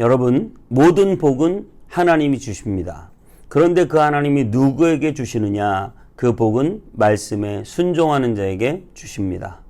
여러분, 모든 복은 하나님이 주십니다. 그런데 그 하나님이 누구에게 주시느냐? 그 복은 말씀에 순종하는 자에게 주십니다.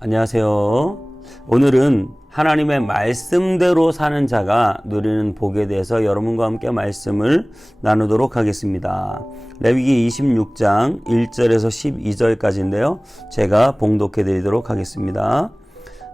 안녕하세요. 오늘은 하나님의 말씀대로 사는 자가 누리는 복에 대해서 여러분과 함께 말씀을 나누도록 하겠습니다. 레위기 26장 1절에서 12절까지인데요. 제가 봉독해 드리도록 하겠습니다.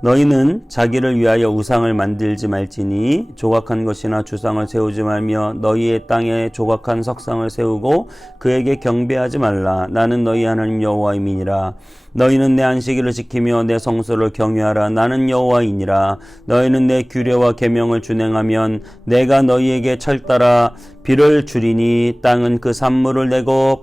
너희는 자기를 위하여 우상을 만들지 말지니 조각한 것이나 주상을 세우지 말며 너희의 땅에 조각한 석상을 세우고 그에게 경배하지 말라 나는 너희 하나님 여호와임이니라 너희는 내 안식일을 지키며 내 성소를 경유하라. 나는 여호와이니라. 너희는 내 규례와 계명을 준행하면 내가 너희에게 철따라 비를 주리니 땅은 그 산물을 내고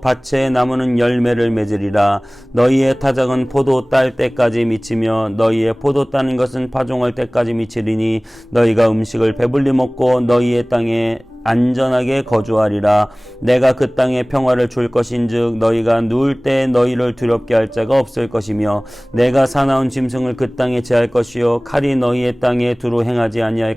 밭에 나무는 열매를 맺으리라. 너희의 타작은 포도 딸 때까지 미치며 너희의 포도 따는 것은 파종할 때까지 미치리니 너희가 음식을 배불리 먹고 너희의 땅에 안전하게 거주하리라. 내가 그 땅에 평화를 줄 것인즉 너희가 누울 때 너희를 두렵게 할 자가 없을 것이며 내가 사나운 짐승을 그 땅에 제할 것이요 칼이 너희의 땅에 두루 행하지 아니할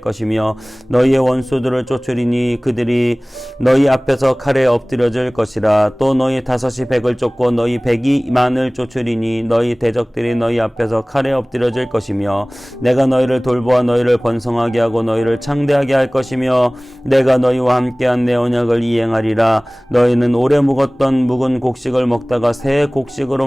것이며 너희의 원수들을 쫓으리니 그들이 너희 앞에서 칼에 엎드려질 것이라. 또 너희 다섯이 백을 쫓고 너희 백이 만을 쫓으리니 너희 대적들이 너희 앞에서 칼에 엎드려질 것이며 내가 너희를 돌보아 너희를 번성하게 하고 너희를 창대하게 할 것이며 내가 너희 너희와 함께한 내 언약을 이행하리라. 너희는 오래 묵었던 묵은 곡식을 먹다가 새 곡식으로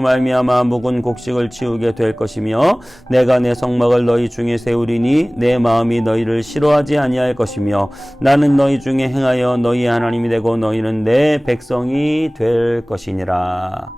말미암아 묵은 곡식을 치우게 될 것이며 내가 내 성막을 너희 중에 세우리니 내 마음이 너희를 싫어하지 아니할 것이며 나는 너희 중에 행하여 너희 하나님이 되고 너희는 내 백성이 될 것이니라.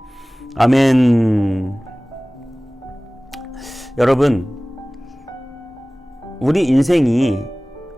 아멘. 여러분 우리 인생이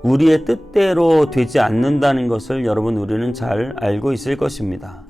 우리의 뜻대로 되지 않는다는 것을 여러분 우리는 잘 알고 있을 것입니다.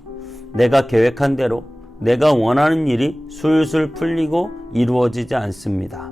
내가 계획한 대로 내가 원하는 일이 술술 풀리고 이루어지지 않습니다.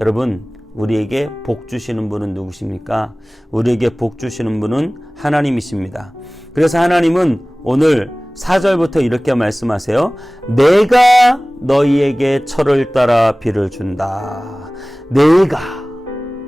여러분, 우리에게 복 주시는 분은 누구십니까? 우리에게 복 주시는 분은 하나님이십니다. 그래서 하나님은 오늘 4절부터 이렇게 말씀하세요. 내가 너희에게 철을 따라 비를 준다. 내가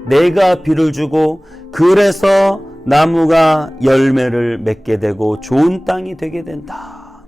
내가 비를 주고 그래서 나무가 열매를 맺게 되고 좋은 땅이 되게 된다.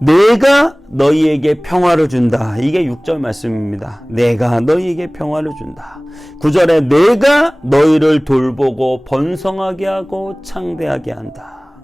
내가 너희에게 평화를 준다. 이게 6절 말씀입니다. 내가 너희에게 평화를 준다. 9절에 내가 너희를 돌보고 번성하게 하고 창대하게 한다.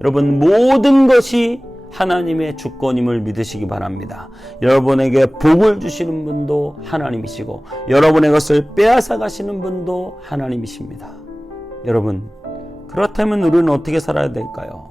여러분 모든 것이 하나님의 주권임을 믿으시기 바랍니다. 여러분에게 복을 주시는 분도 하나님이시고 여러분의 것을 빼앗아 가시는 분도 하나님이십니다. 여러분 그렇다면 우리는 어떻게 살아야 될까요?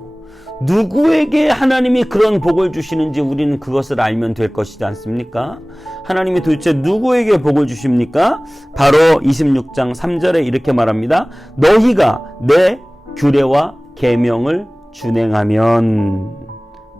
누구에게 하나님이 그런 복을 주시는지 우리는 그것을 알면 될 것이지 않습니까? 하나님이 도대체 누구에게 복을 주십니까? 바로 26장 3절에 이렇게 말합니다. 너희가 내 규례와 계명을 준행하면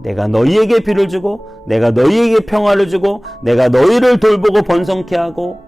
내가 너희에게 비를 주고 내가 너희에게 평화를 주고 내가 너희를 돌보고 번성케 하고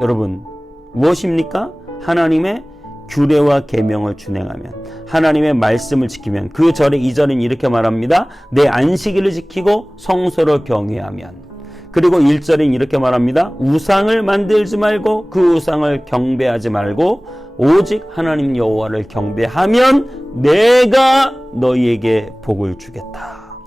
여러분 무엇입니까? 하나님의 규례와 계명을 준행하면 하나님의 말씀을 지키면 그 절에 이절은 이렇게 말합니다. 내 안식일을 지키고 성소를 경외하면 그리고 1절은 이렇게 말합니다. 우상을 만들지 말고 그 우상을 경배하지 말고 오직 하나님 여호와를 경배하면 내가 너희에게 복을 주겠다.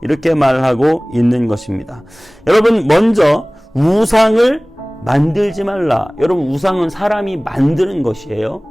이렇게 말하고 있는 것입니다. 여러분 먼저 우상을 만들지 말라. 여러분 우상은 사람이 만드는 것이에요.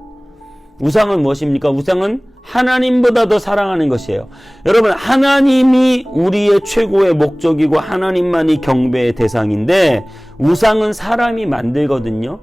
우상은 무엇입니까? 우상은 하나님보다 더 사랑하는 것이에요. 여러분, 하나님이 우리의 최고의 목적이고 하나님만이 경배의 대상인데 우상은 사람이 만들거든요.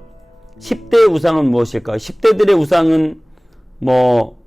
10대의 우상은 무엇일까요? 10대들의 우상은 뭐,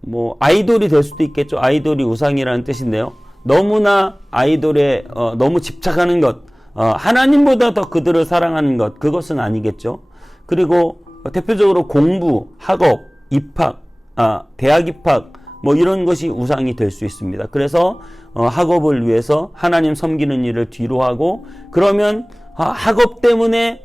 뭐, 아이돌이 될 수도 있겠죠. 아이돌이 우상이라는 뜻인데요. 너무나 아이돌에 어, 너무 집착하는 것, 어, 하나님보다 더 그들을 사랑하는 것, 그것은 아니겠죠. 그리고 대표적으로 공부, 학업, 입학, 아, 대학 입학, 뭐 이런 것이 우상이 될 수 있습니다. 그래서 어, 학업을 위해서 하나님 섬기는 일을 뒤로 하고 그러면 아, 학업 때문에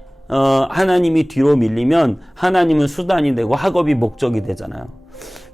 어, 하나님이 뒤로 밀리면 하나님은 수단이 되고 학업이 목적이 되잖아요.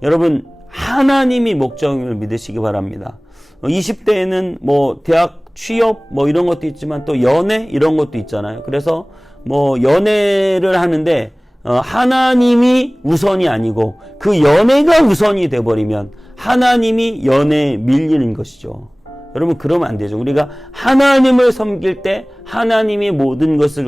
여러분 하나님이 목적임을 믿으시기 바랍니다. 20대에는 뭐 대학 취업 뭐 이런 것도 있지만 또 연애 이런 것도 있잖아요. 그래서 뭐 연애를 하는데 어, 하나님이 우선이 아니고 그 연애가 우선이 돼버리면 하나님이 연애에 밀리는 것이죠. 여러분 그러면 안 되죠. 우리가 하나님을 섬길 때 하나님이 모든 것을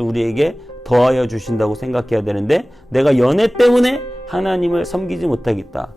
우리에게 더하여 주신다고 생각해야 되는데 내가 연애 때문에 하나님을 섬기지 못하겠다.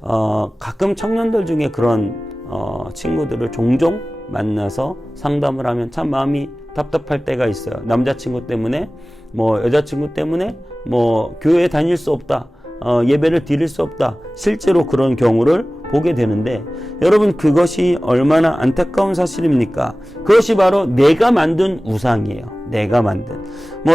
어, 가끔 청년들 중에 그런 어, 친구들을 종종 만나서 상담을 하면 참 마음이 답답할 때가 있어요. 남자친구 때문에 뭐 여자친구 때문에 뭐 교회 다닐 수 없다. 어, 예배를 드릴 수 없다. 실제로 그런 경우를 보게 되는데 여러분 그것이 얼마나 안타까운 사실입니까? 그것이 바로 내가 만든 우상이에요. 내가 만든. 뭐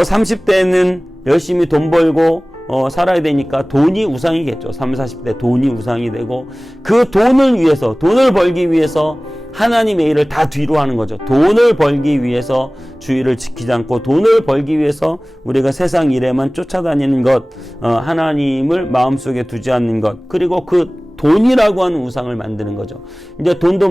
30대는 열심히 돈 벌고 어, 살아야 되니까 돈이 우상이겠죠. 30, 40대 돈이 우상이 되고 그 돈을 위해서 돈을 벌기 위해서 하나님의 일을 다 뒤로 하는 거죠. 돈을 벌기 위해서 주의를 지키지 않고 돈을 벌기 위해서 우리가 세상 일에만 쫓아다니는 것, 어, 하나님을 마음속에 두지 않는 것, 그리고 그 돈이라고 하는 우상을 만드는 거죠. 이제 돈도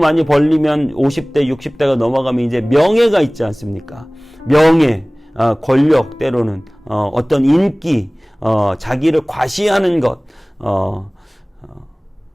많이 벌리면 50대, 60대가 넘어가면 이제 명예가 있지 않습니까? 명예, 어, 권력 때로는 어, 어떤 인기, 어, 자기를 과시하는 것, 어, 어,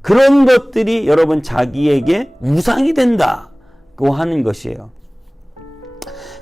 그런 것들이 여러분 자기에게 우상이 된다고 하는 것이에요.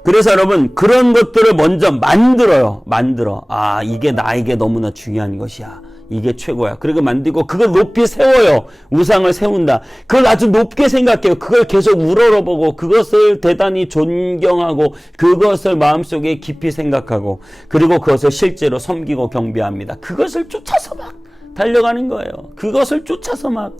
그래서 여러분 그런 것들을 먼저 만들어요. 만들어. 아 이게 나에게 너무나 중요한 것이야. 이게 최고야. 그리고 만들고 그걸 높이 세워요. 우상을 세운다. 그걸 아주 높게 생각해요. 그걸 계속 우러러보고 그것을 대단히 존경하고 그것을 마음속에 깊이 생각하고 그리고 그것을 실제로 섬기고 경배합니다. 그것을 쫓아서 막 달려가는 거예요. 그것을 쫓아서 막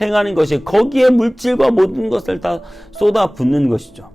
행하는 것이 거기에 물질과 모든 것을 다 쏟아 붓는 것이죠.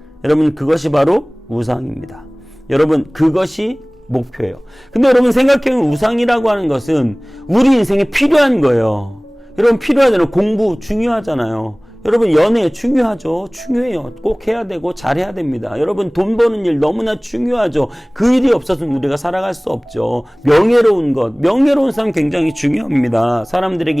여러분 그것이 바로 우상입니다. 여러분 그것이 목표예요. 근데 여러분 생각해보면 우상이라고 하는 것은 우리 인생에 필요한 거예요. 여러분 필요하잖아요. 공부 중요하잖아요. 여러분 연애 중요하죠. 중요해요. 꼭 해야 되고 잘해야 됩니다. 여러분 돈 버는 일 너무나 중요하죠. 그 일이 없어서는 우리가 살아갈 수 없죠. 명예로운 것, 명예로운 삶 굉장히 중요합니다. 사람들에게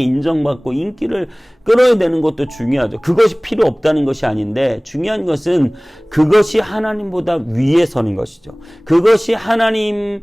인정받고 인기를 끌어야 되는 것도 중요하죠. 그것이 필요 없다는 것이 아닌데 중요한 것은 그것이 하나님보다 위에 서는 것이죠. 그것이 하나님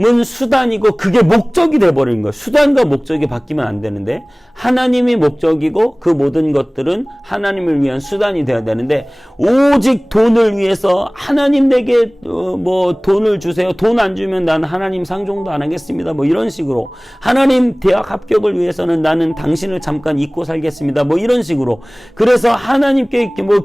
은 수단이고 그게 목적이 돼버리는 거예요. 수단과 목적이 바뀌면 안 되는데 하나님이 목적이고 그 모든 것들은 하나님을 위한 수단이 되어야 되는데 오직 돈을 위해서 하나님 내게 어, 뭐 돈을 주세요. 돈 안 주면 난 하나님 상종도 안 하겠습니다. 뭐 이런 식으로 하나님 대학 합격을 위해서는 나는 당신을 잠깐 잊고 살겠습니다. 뭐 이런 식으로 그래서 하나님께 뭐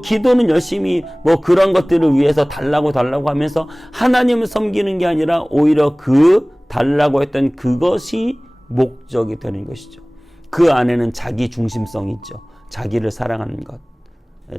기도는 열심히 뭐 그런 것들을 위해서 달라고 달라고 하면서 하나님을 섬기는 게 아니라 오히려 그 달라고 했던 그것이 목적이 되는 것이죠. 그 안에는 자기 중심성이 있죠. 자기를 사랑하는 것.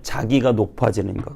자기가 높아지는 것.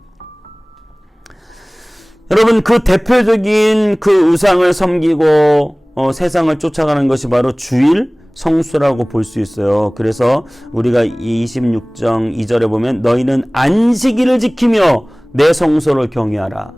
여러분 그 대표적인 그 우상을 섬기고 어, 세상을 쫓아가는 것이 바로 주일 성수라고 볼 수 있어요. 그래서 우리가 26장 2절에 보면 너희는 안식일을 지키며 내 성소를 경외하라.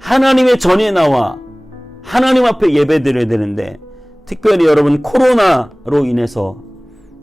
하나님의 전에 나와 하나님 앞에 예배 드려야 되는데 특별히 여러분 코로나로 인해서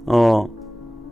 어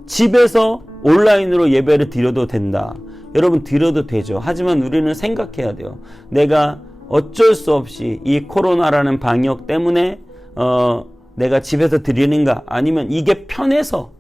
집에서 온라인으로 예배를 드려도 된다. 여러분 드려도 되죠. 하지만 우리는 생각해야 돼요. 내가 어쩔 수 없이 이 코로나라는 방역 때문에 어 내가 집에서 드리는가 아니면 이게 편해서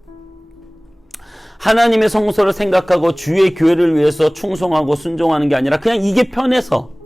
하나님의 성소를 생각하고 주의 교회를 위해서 충성하고 순종하는 게 아니라 그냥 이게 편해서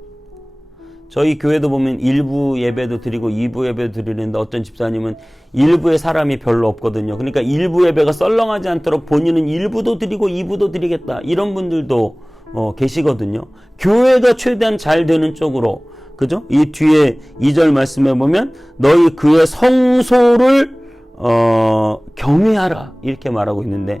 저희 교회도 보면 일부 예배도 드리고 이부 예배도 드리는데 어떤 집사님은 일부에 사람이 별로 없거든요. 그러니까 일부 예배가 썰렁하지 않도록 본인은 일부도 드리고 이부도 드리겠다. 이런 분들도 어, 계시거든요. 교회가 최대한 잘 되는 쪽으로 그죠? 이 뒤에 2절 말씀에 보면 너희 그의 성소를 어, 경외하라 이렇게 말하고 있는데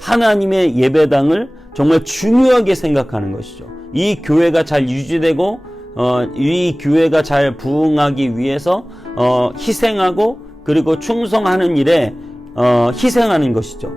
하나님의 예배당을 정말 중요하게 생각하는 것이죠. 이 교회가 잘 유지되고 어, 이 교회가 잘 부흥하기 위해서 어, 희생하고 그리고 충성하는 일에 어, 희생하는 것이죠.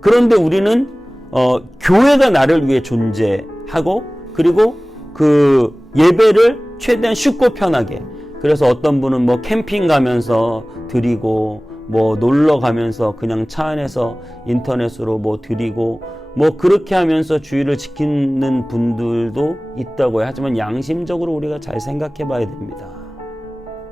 그런데 우리는 어, 교회가 나를 위해 존재하고 그리고 그 예배를 최대한 쉽고 편하게 그래서 어떤 분은 뭐 캠핑 가면서 드리고 뭐 놀러 가면서 그냥 차 안에서 인터넷으로 뭐 드리고 뭐 그렇게 하면서 주의를 지키는 분들도 있다고요. 하지만 양심적으로 우리가 잘 생각해 봐야 됩니다.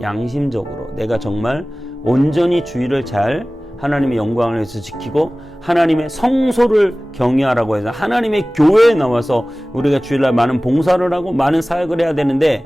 양심적으로 내가 정말 온전히 주의를 잘 하나님의 영광을 위해서 지키고 하나님의 성소를 경외하라고 해서 하나님의 교회에 나와서 우리가 주일날 많은 봉사를 하고 많은 사역을 해야 되는데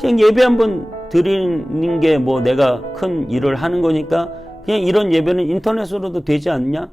그냥 예배 한번 드리는 게 뭐 내가 큰 일을 하는 거니까 그냥 이런 예배는 인터넷으로도 되지 않냐?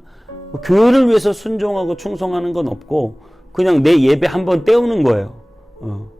뭐 교회를 위해서 순종하고 충성하는 건 없고 그냥 내 예배 한번 때우는 거예요. 어.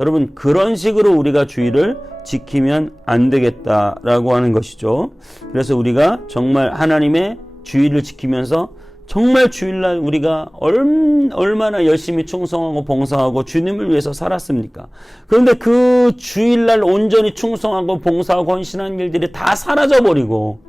여러분 그런 식으로 우리가 주의를 지키면 안 되겠다라고 하는 것이죠. 그래서 우리가 정말 하나님의 주의를 지키면서 정말 주일날 우리가 얼마나 열심히 충성하고 봉사하고 주님을 위해서 살았습니까? 그런데 그 주일날 온전히 충성하고 봉사하고 헌신한 일들이 다 사라져 버리고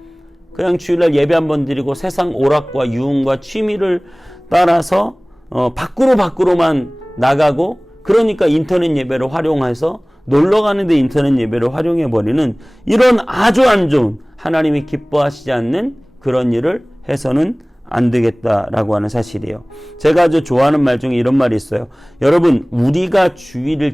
그냥 주일날 예배 한 번 드리고 세상 오락과 유흥과 취미를 따라서 어, 밖으로 밖으로만 나가고 그러니까 인터넷 예배를 활용해서 놀러 가는데 인터넷 예배를 활용해 버리는 이런 아주 안 좋은 하나님이 기뻐하시지 않는 그런 일을 해서는 안 되겠다라고 하는 사실이에요. 제가 아주 좋아하는 말 중에 이런 말이 있어요. 여러분, 우리가 주의를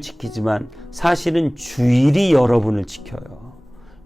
지키지만 사실은 주일이 여러분을 지켜요.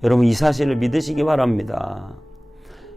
여러분, 이 사실을 믿으시기 바랍니다.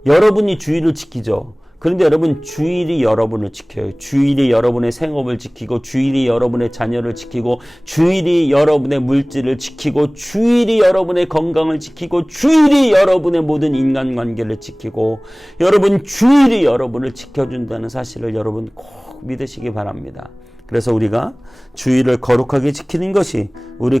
여러분이 주의를 지키죠. 그런데 여러분 주일이 여러분을 지켜요. 주일이 여러분의 생업을 지키고 주일이 여러분의 자녀를 지키고 주일이 여러분의 물질을 지키고 주일이 여러분의 건강을 지키고 주일이 여러분의 모든 인간관계를 지키고 여러분 주일이 여러분을 지켜준다는 사실을 여러분 꼭 믿으시기 바랍니다. 그래서 우리가 주일을 거룩하게 지키는 것이 우리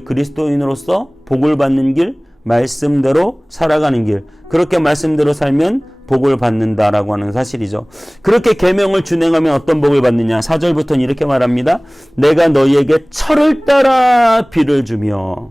그리스도인으로서 복을 받는 길, 말씀대로 살아가는 길, 그렇게 말씀대로 살면 복을 받는다라고 하는 사실이죠. 그렇게 계명을 준행하면 어떤 복을 받느냐? 4절부터는 이렇게 말합니다. 내가 너희에게 철을 따라 비를 주며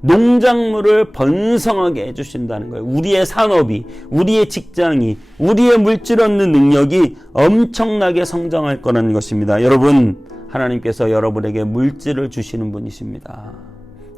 농작물을 번성하게 해주신다는 거예요. 우리의 산업이, 우리의 직장이, 우리의 물질 얻는 능력이 엄청나게 성장할 거라는 것입니다. 여러분, 하나님께서 여러분에게 물질을 주시는 분이십니다.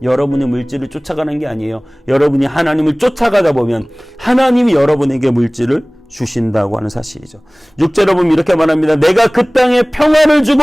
여러분의 물질을 쫓아가는 게 아니에요. 여러분이 하나님을 쫓아가다 보면 하나님이 여러분에게 물질을 주신다고 하는 사실이죠. 6절에 보면 이렇게 말합니다. 내가 그 땅에 평화를 주고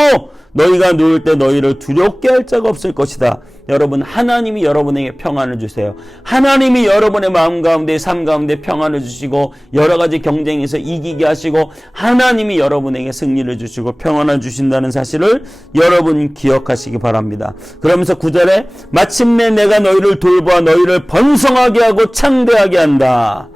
너희가 누울 때 너희를 두렵게 할 자가 없을 것이다. 여러분 하나님이 여러분에게 평안을 주세요. 하나님이 여러분의 마음 가운데 삶 가운데 평안을 주시고 여러 가지 경쟁에서 이기게 하시고 하나님이 여러분에게 승리를 주시고 평안을 주신다는 사실을 여러분 기억하시기 바랍니다. 그러면서 구절에 마침내 내가 너희를 돌보아 너희를 번성하게 하고 창대하게 한다.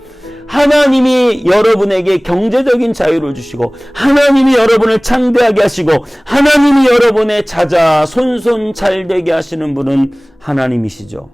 하나님이 여러분에게 경제적인 자유를 주시고 하나님이 여러분을 창대하게 하시고 하나님이 여러분의 자자 손손 잘 되게 하시는 분은 하나님이시죠.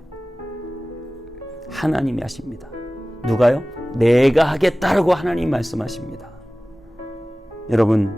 하나님이 하십니다. 누가요? 내가 하겠다라고 하나님 말씀하십니다. 여러분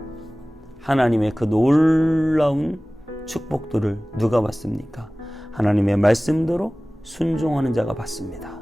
하나님의 그 놀라운 축복들을 누가 받습니까? 하나님의 말씀대로 순종하는 자가 받습니다.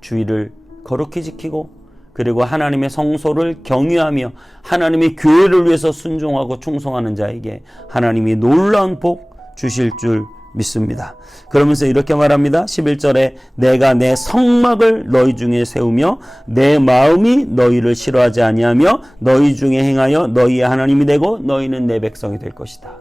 주의를 거룩히 지키고 그리고 하나님의 성소를 경유하며 하나님의 교회를 위해서 순종하고 충성하는 자에게 하나님이 놀라운 복 주실 줄 믿습니다. 그러면서 이렇게 말합니다. 11절에 내가 내 성막을 너희 중에 세우며 내 마음이 너희를 싫어하지 아니하며 너희 중에 행하여 너희의 하나님이 되고 너희는 내 백성이 될 것이다.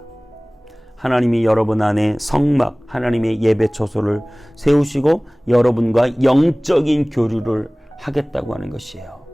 하나님이 여러분 안에 성막, 하나님의 예배 처소를 세우시고 여러분과 영적인 교류를 하겠다고 하는 것이에요.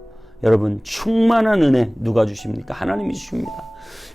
여러분 충만한 은혜 누가 주십니까? 하나님이 주십니다.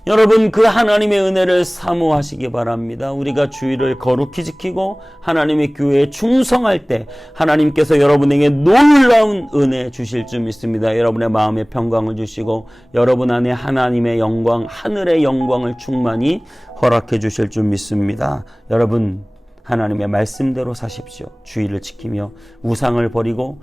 여러분 그 하나님의 은혜를 사모하시기 바랍니다. 우리가 주의를 거룩히 지키고 하나님의 교회에 충성할 때 하나님께서 여러분에게 놀라운 은혜 주실 줄 믿습니다. 여러분의 마음에 평강을 주시고 여러분 안에 하나님의 영광, 하늘의 영광을 충만히 허락해 주실 줄 믿습니다. 여러분 하나님의 말씀대로 사십시오. 주의를 지키며 우상을 버리고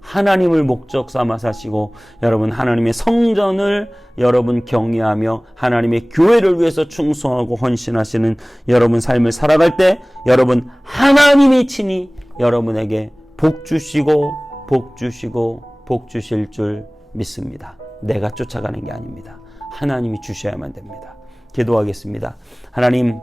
하나님을 목적 삼아 사시고 여러분 하나님의 성전을 여러분 경외하며 하나님의 교회를 위해서 충성하고 헌신하시는 여러분 삶을 살아갈 때 여러분 하나님이 친히 여러분에게 복 주시고 복 주시고 복 주실 줄 믿습니다. 내가 쫓아가는 게 아닙니다. 하나님이 주셔야만 됩니다. 기도하겠습니다. 하나님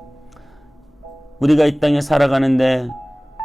우리가 이 땅에 살아가는데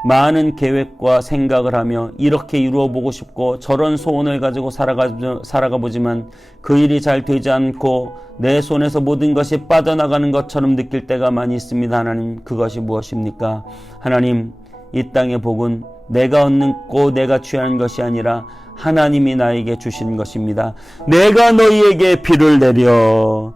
많은 계획과 생각을 하며 이렇게 이루어 보고 싶고 저런 소원을 가지고 살아가, 살아가 보지만 그 일이 잘 되지 않고 내 손에서 모든 것이 빠져나가는 것처럼 느낄 때가 많이 있습니다. 하나님, 그것이 무엇입니까? 하나님, 이 땅의 복은 내가 얻고 내가 취하는 것이 아니라 하나님이 나에게 주신 것입니다. 내가 너희에게 비를 내려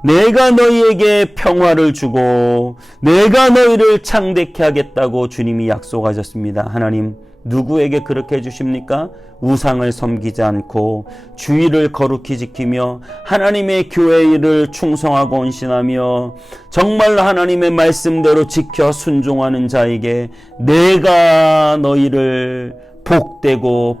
내가 너희에게 평화를 주고 내가 너희를 창대케 하겠다고 주님이 약속하셨습니다. 하나님 누구에게 그렇게 해주십니까? 우상을 섬기지 않고 주의를 거룩히 지키며 하나님의 교회 일을 충성하고 온신하며 정말로 하나님의 말씀대로 지켜 순종하는 자에게 내가 너희를 복되고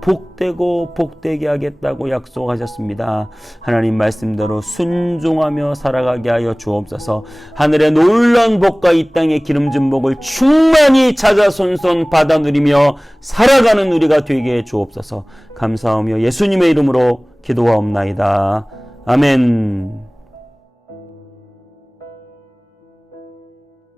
복되고 복되게 하겠다고 약속하셨습니다. 하나님 말씀대로 순종하며 살아가게 하여 주옵소서. 하늘의 놀라운 복과 이 땅의 기름진 복을 충만히 찾아 손손 받아 누리며 살아가는 우리가 되게 해 주옵소서. 감사하며 예수님의 이름으로 기도하옵나이다. 아멘.